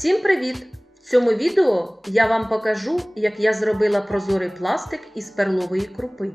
Всім привіт! В цьому відео я вам покажу, як я зробила прозорий пластик із перлової крупи.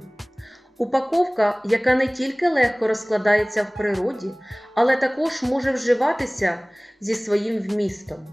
Упаковка, яка не тільки легко розкладається в природі, але також може вживатися зі своїм вмістом.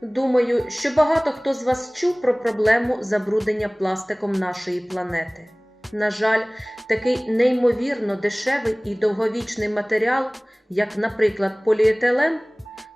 Думаю, що багато хто з вас чув про проблему забруднення пластиком нашої планети. На жаль, такий неймовірно дешевий і довговічний матеріал, як, наприклад, поліетилен,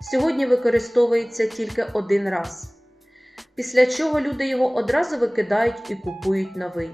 сьогодні використовується тільки один раз. Після чого люди його одразу викидають і купують новий.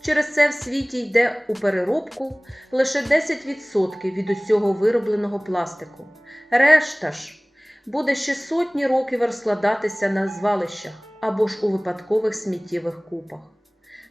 Через це в світі йде у переробку лише 10% від усього виробленого пластику. Решта ж буде ще сотні років розкладатися на звалищах або ж у випадкових сміттєвих купах.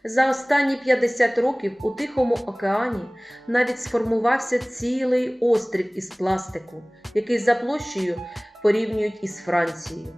За останні 50 років у Тихому океані навіть сформувався цілий острів із пластику, який за площею порівнюють із Францією.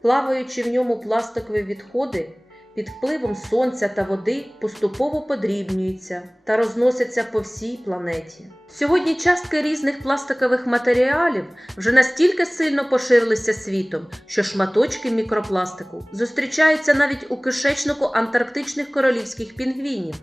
Плаваючи в ньому пластикові відходи, під впливом сонця та води поступово подрібнюються та розносяться по всій планеті. Сьогодні частки різних пластикових матеріалів вже настільки сильно поширилися світом, що шматочки мікропластику зустрічаються навіть у кишечнику антарктичних королівських пінгвінів.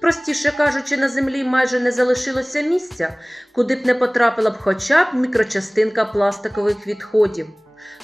Простіше кажучи, на землі майже не залишилося місця, куди б не потрапила б хоча б мікрочастинка пластикових відходів.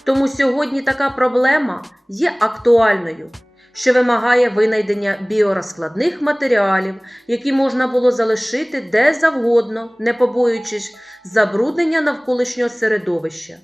Тому сьогодні така проблема є актуальною, що вимагає винайдення біорозкладних матеріалів, які можна було залишити де завгодно, не побоюючись забруднення навколишнього середовища.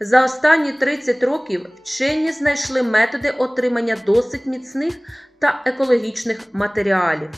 За останні 30 років вчені знайшли методи отримання досить міцних та екологічних матеріалів.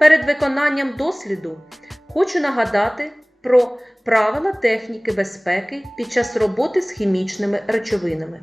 Перед виконанням досліду хочу нагадати про правила техніки безпеки під час роботи з хімічними речовинами.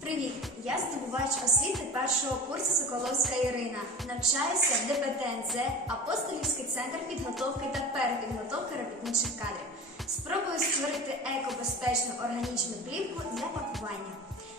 Привіт! Я здобувач освіти першого курсу Соколовська Ірина. Навчаюся в ДПТНЗ Апостолівський центр підготовки та перепідготовки робітничих кадрів. Спробую створити екобезпечну органічну плівку для пакування.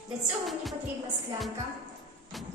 Для цього мені потрібна склянка.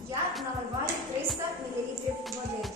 Я наливаю 300 мл води.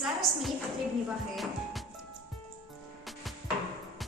Зараз мені потрібні ваги,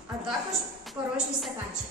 а також порожній стаканчик.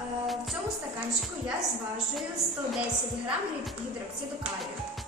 Е, В цьому стаканчику я зважую 110 грам гідроксиду калію.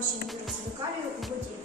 Розчин гідроксиду калію у воді.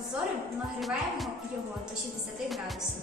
Прозорим, нагріваємо його до 60 градусів.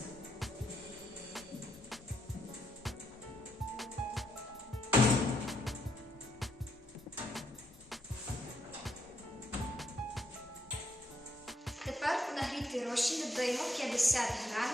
Тепер нагріти нагрітий розчин додаємо 50 грам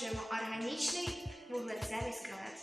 добу органічний вуглецевий скелет.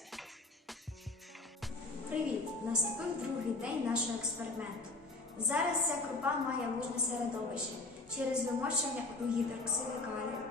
Привіт! Наступив другий день нашого експерименту. Зараз ця крупа має лужне середовище через вимочення у гідроксиди калію.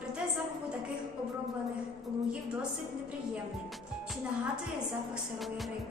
Проте запах у таких оброблених лугів досить неприємний, що нагадує запах сирої риби.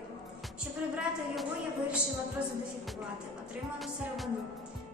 Щоб прибрати його, я вирішила прозодифікувати отриману сировину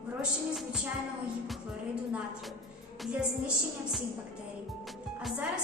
в звичайного гіпохлориду натрію для знищення всіх бактерій.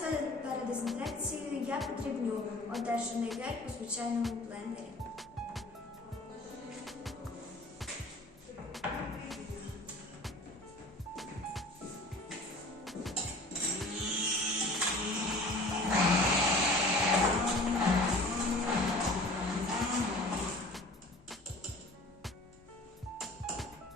Зараз перед, дезінфекцією я потрібню одержаний гель у звичайному блендері.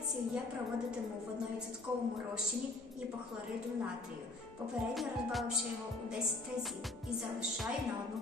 Дезінфекцію я проводитиму в 1% розчині гіпохлориду натрію, попередньо розбавивши його у 10 разів і залишаю на 1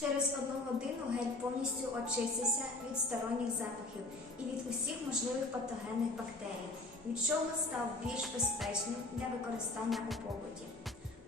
Через одну годину гель повністю очистився від сторонніх запахів і від усіх можливих патогенних бактерій, від чого став більш безпечним для використання у побуті.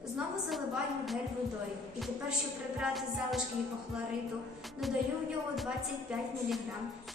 Знову заливаю гель водою і тепер, щоб прибрати залишки гіпохлориду, додаю в нього 25 мг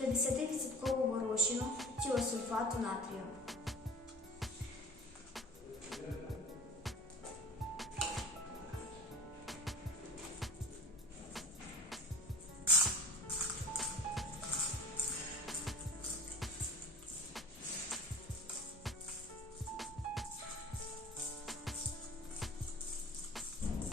50% розчину тіосульфату натрію.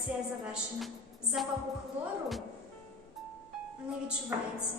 Попередня завершена. Запаху хлору не відчувається.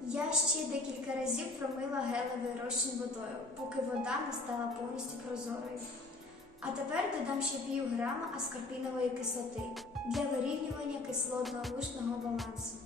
Я ще декілька разів промила гелевий розчин водою, поки вода не стала повністю прозорою. А тепер додам ще пів грама аскорбінової кислоти для вирівнювання кислотно-лужного балансу.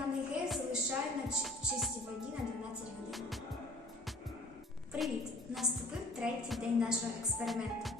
Отриманий гель залишаю на чи- чистій воді на 12 годин. Привіт! Наступив третій день нашого експерименту.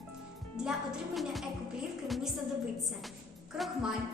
Для отримання екоплівки мені знадобиться крохмаль,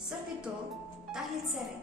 сорбітол та гліцерин.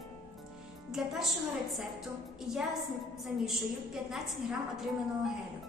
Для першого рецепту я замішую 15 грам отриманого гелю.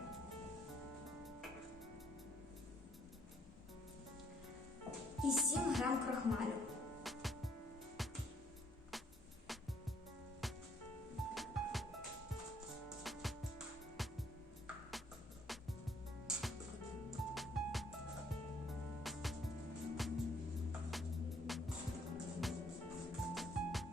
І 7 грам крохмалю.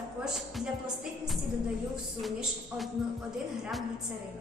Також для пластичності додаю в суміш 1 грам гліцерину.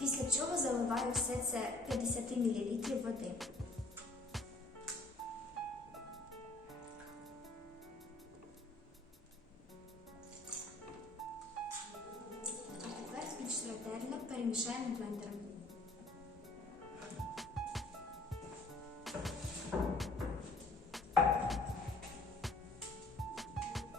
Після чого заливаю все це 50 мл води.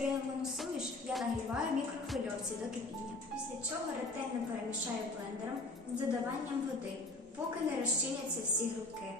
Отриману суміш я нагріваю мікрохвильовці до кипіння. Після чого ретельно перемішаю блендером з додаванням води, поки не розчиняться всі грудки.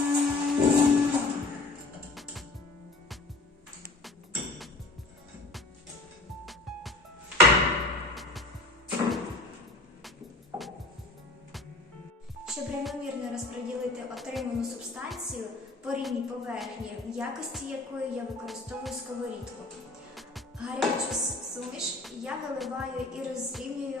Я виливаю і розрівнюю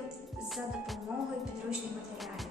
за допомогою підручних матеріалів.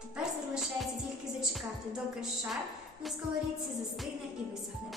Тепер залишається тільки зачекати, доки шар на сковорідці застигне і висохне.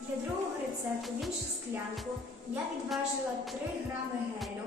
Для другого рецепту в іншу склянку я відважила 3 грами гелю,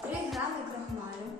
3 грами крохмалю,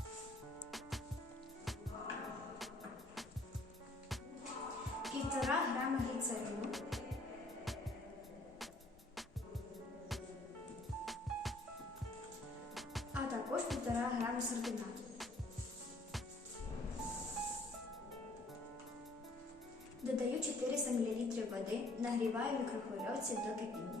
Додаю 400 мл води, нагріваю в мікрохвильовці до кипіння.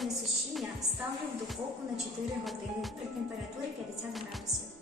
Сушіння ставлю в духовку на 4 години при температурі 50 градусів.